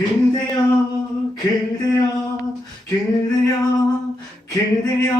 그대여 그대여 그대여 그대여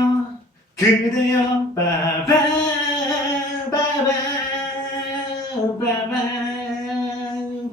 그대여. 바바 바바 바바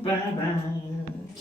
바바.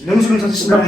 명수를 찾으신다고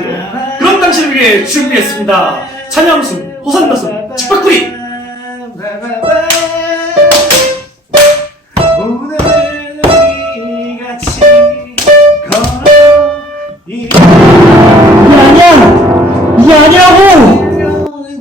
그런 당신을 위해 준비했습니다. 찬양순 호산가순 집박구리.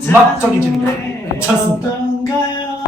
음악적인 음악적인 재미가 괜찮습니다. 어떤가요?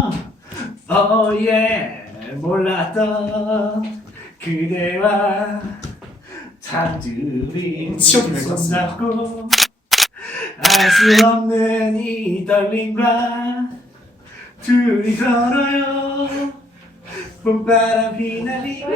어예 몰랐던 그대와 단둘이 지옥이 될것 같습니다. 손잡고 알수 없는 이 떨림과 둘이 걸어요 봄바람 휘날리며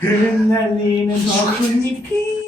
흩날리는 벚꽃잎이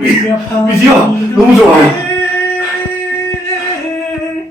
미디어, 너무 좋아요.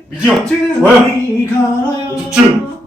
미디어 걸어요. 집중.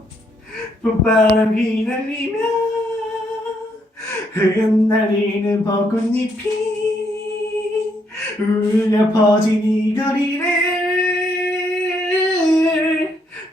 봄바람 휘날리며 흩날리는 벚꽃잎이 울려 퍼진 이 거리를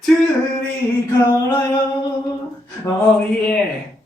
둘이 걸어요. oh yeah